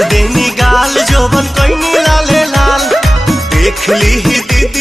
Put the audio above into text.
देनी गाल जोबन कोई लाले लाल। देख ली ही दीदी